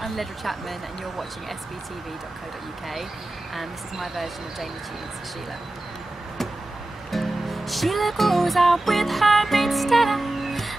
I'm Leddra Chapman and you're watching sbtv.co.uk and this is my version of Jamie T's Sheila. Sheila goes out with her mate Stella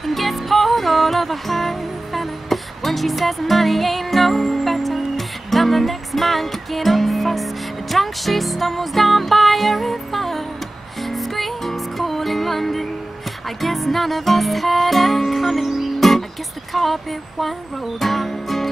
and gets poured all over her fella when she says money ain't no better than the next man kicking a fuss. Drunk she stumbles down by a river, screams calling London. I guess none of us heard her coming. I guess the carpet won't roll down.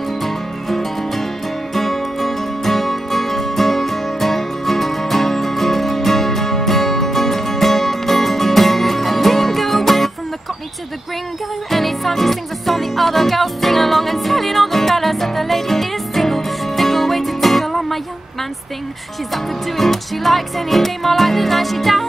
She's up for doing what she likes any day more like the night she down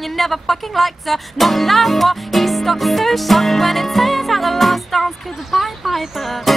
and you never fucking liked her. Not like what he stopped so shocked when it turns out the last dance the Pied Piper.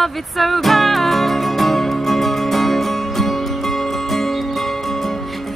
Love, it's over.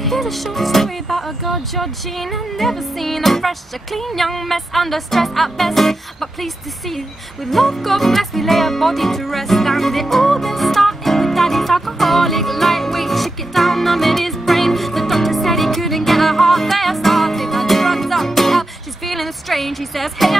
Here's a short story about a girl, Georgina Never seen a fresh, a clean young mess Under stress at best, but pleased to see it With love, God bless, we lay our body to rest And it all been starting with daddy's alcoholic Lightweight, shook it down I'm in his brain. The doctor said he couldn't get her heart. there. There's a drug duck. She's feeling strange. He says, Hey,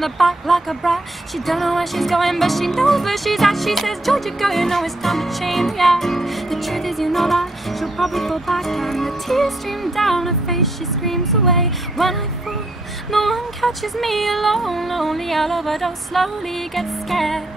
the back like a brat. She don't know where she's going, but she knows where she's at. She says, Georgia, go, you know it's time to change, yeah. The truth is, you know that she'll probably fall back, and the tears stream down her face. She screams away when I fall. No one catches me alone, lonely, I'll overdose slowly, get scared.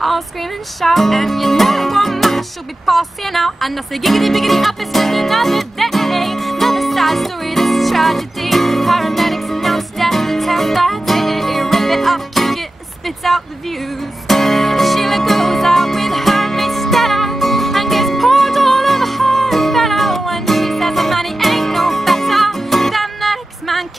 I'll scream and shout, and you know one night she'll be passing out. And I say, giggity, biggity, up, it's just another day. Another sad story, this tragedy. Paramedics announce death at 10:30. It up, kick it, spits out the views. Sheila goes out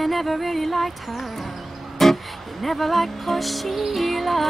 You never really liked her. You never liked poor Sheila.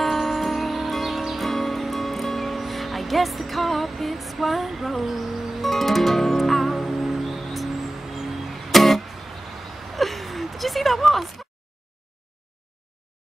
I guess the carpets weren't rolled